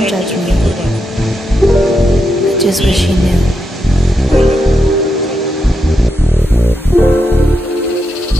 Don't judge me. I just wish you knew.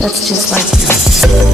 That's just like you.